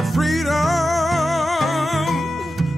Freedom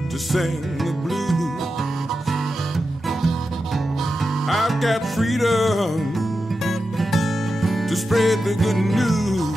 to sing the blues. I've got freedom to spread the good news.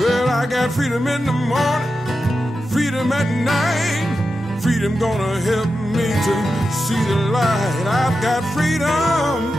Well, I got freedom in the morning, freedom at night. Freedom gonna help me to see the light. I've got freedom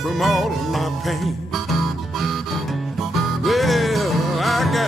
from all of my pain.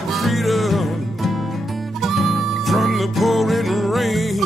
Got freedom from the pouring rain.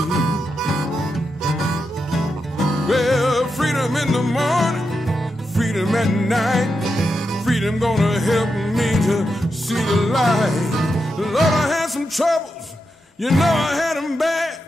Well, freedom in the morning, freedom at night. Freedom gonna help me to see the light. Lord, I had some troubles, you know I had them bad.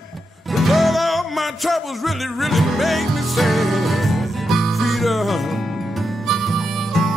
But Lord, all my troubles really, really make me sad. Freedom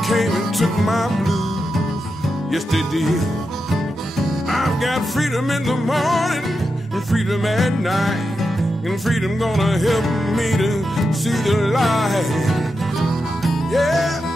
came and took my blues. Yes, they did. Got freedom in the morning and freedom at night. And freedom gonna help me to see the light. Yeah.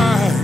why.